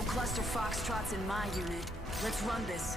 No cluster foxtrots in my unit. Let's run this.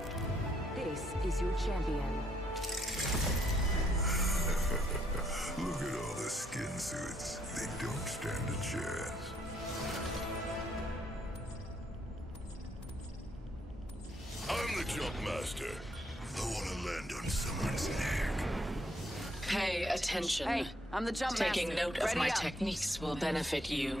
Attention. Hey, I'm the jump Taking master. note of Ready my up. techniques will benefit you.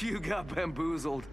You got bamboozled.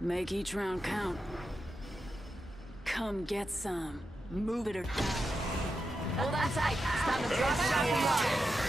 Make each round count. Come get some. Move it or die. Hold on tight. It's time to drop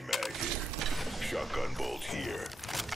mag here. Shotgun bolt here.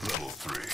Level three.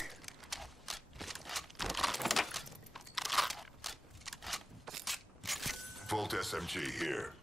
Volt SMG here.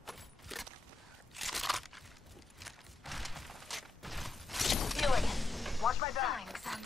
Healing. Watch my back. Thanks, and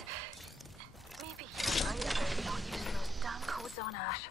maybe you're right about not using those damn codes on Ash.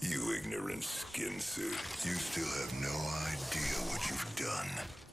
You ignorant skin suit. You still have no idea what you've done.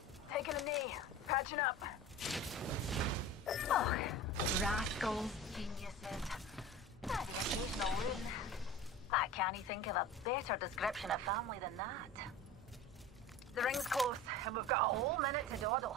Taking a knee. Patching up. Oh, rascals, geniuses. Ah, the occasional loon. I can't think of a better description of family than that. The ring's close, and we've got a whole minute to dawdle.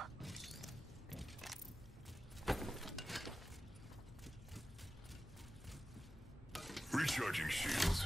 Recharging shields.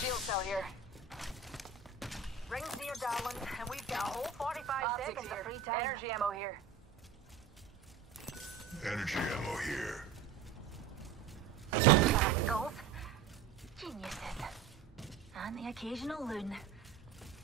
Shield cell here. Rings near Darwin, and we've got a whole 45 Optics seconds here. of free time. Energy ammo here. Energy ammo here. Rascals. Geniuses. And the occasional loon.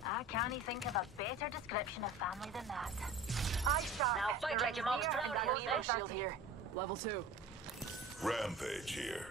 I can't think of a better description of family than that. I shot. Now fight the like your ring's mom's near, proud and of I you. need a Shield here. Level two. Rampage here.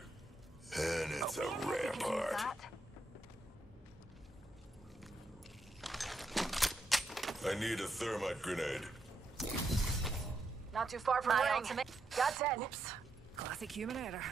And it's oh, a Maybe we could use rampart. that. I need a thermite grenade. Not too far from My ring. ultimate- Got 10. Classic human error.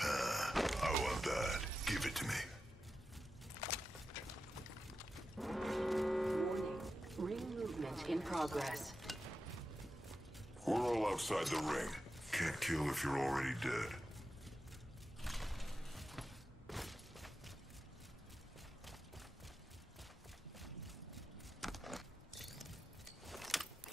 Ah, I want that. Give it to me. Warning. Ring movement in progress. We're all outside the ring. Can't kill if you're already dead.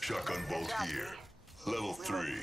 Shotgun bolt here. Level three.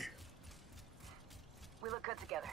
We look good together.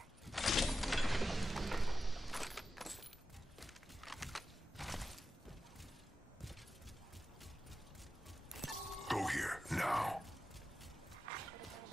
Go Go here, now.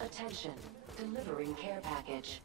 Attention. Delivering care package.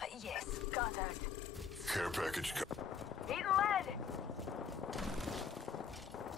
Uh, yes, contact. Care package co- Eating lead!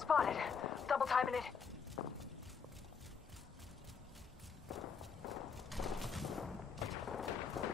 Spotted. Double timing it.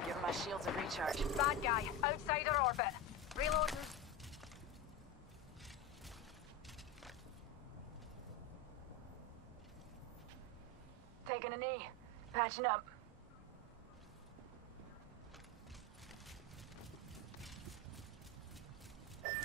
Give my recharge. Bad guy. Outside our orbit. Reloading. Taking a knee. Patching up.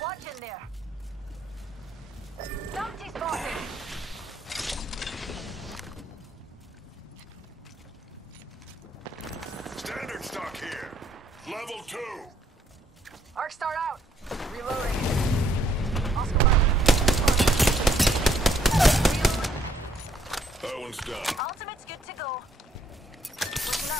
Watch in there. Dumpty spotted.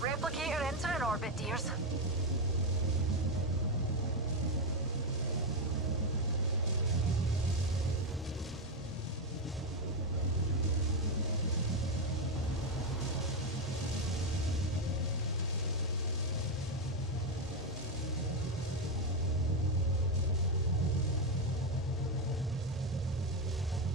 Replicator entering orbit, dears.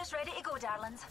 Ultimate's ready to go, darlings.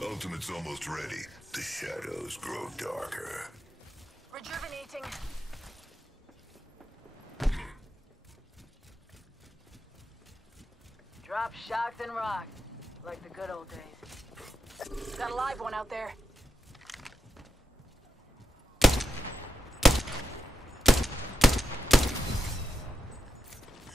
Ultimate's almost ready. The shadows grow darker. Rejuvenating. Drop shock and rock. Like the good old days. Got a live one out there.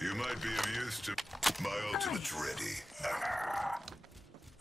You might be of use to... My ultimate's ready.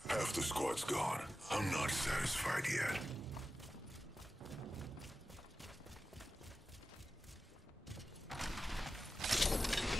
Half the squad's gone. I'm not satisfied yet.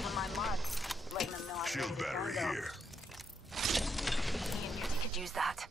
On my mark, letting them know I'm Shield battery here. Me and you could use that.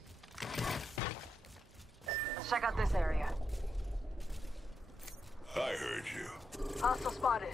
Check out this area. I heard you. Hostile spotted.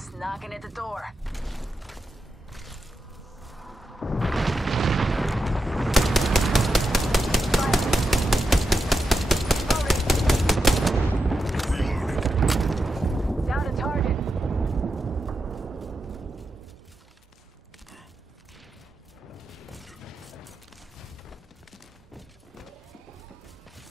Painless, knocking at the door. Reloading. Down a target.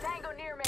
Tango near me.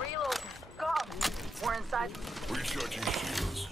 Reload. Got him. We're inside. Recharging shields.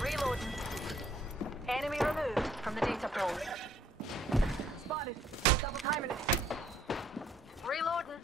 Reloading. Enemy removed from the data pool. Spotted. Double timing it. Reloading.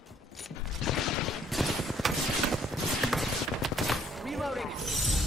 Reloading.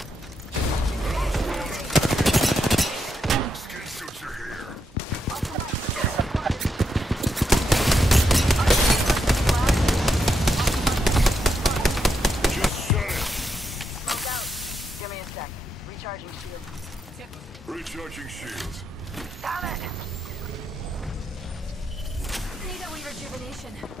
Rejuvenation.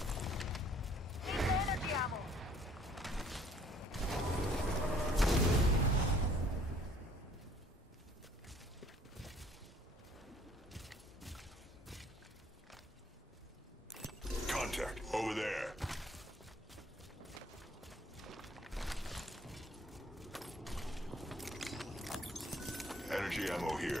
Here.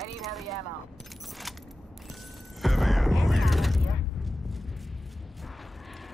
I need heavy ammo. Heavy ammo here. Ammo here.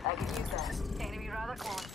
I could use that. Enemy rather close.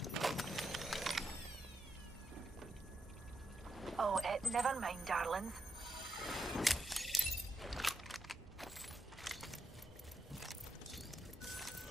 Oh, eh, never mind, darlings.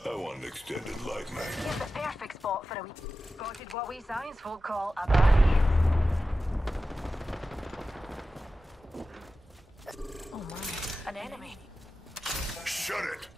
I want an extended life, man. Here's the perfect spot for a wee. Spotted what we science folk call a body. Oh my, an enemy. Shut it.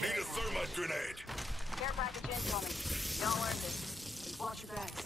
Need a thermite grenade. Care package incoming. Y'all earned this. Watch your backs.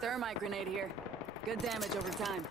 Thermite grenade here. Good damage over time.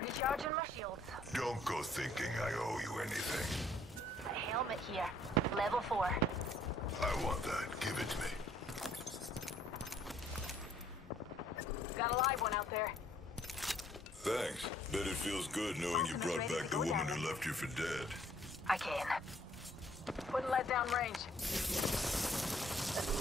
Recharging my shields. Don't go thinking I owe you anything. A helmet here. Level 4. I want that. Give it to me. Got a live one out there. Thanks. Bet it feels good knowing you brought back the woman who left you for dead. I can. Wouldn't let down range.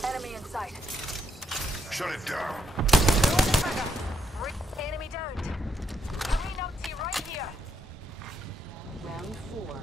Enemy in sight. Shut it down. Enemy down. Three right here. Round four.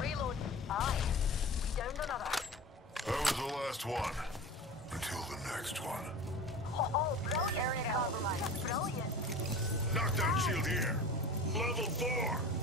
Reload. Aye. We downed another. That was the last one. Until the next one. Knockdown shield here. Level 4.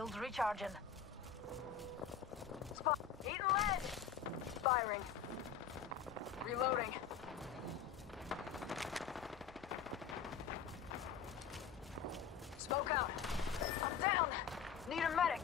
shields recharging. Spot eating lead! Firing. Reloading. Smoke out. I'm down! Need a medic!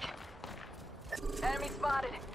Enemy spotted.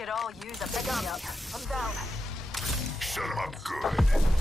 could all use a pickup. I'm down. Shut him up good.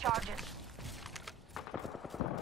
battery your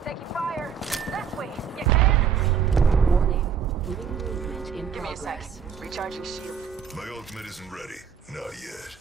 Taking fire. This way. You can? Warning. Movement in Give progress. me a sec. Recharging shield. My ultimate isn't ready. Not yet.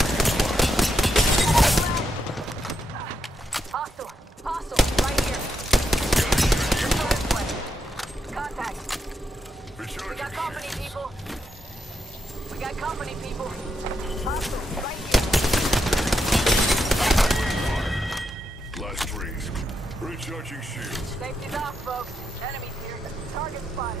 Recharging shields. Safety's off, folks. Enemies here. Target spotted.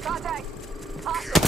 Contact! Hostile!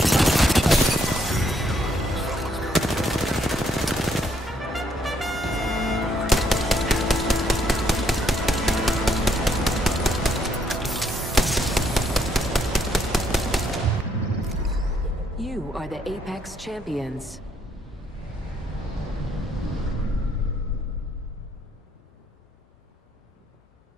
You are the Apex Champions.